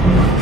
Come on.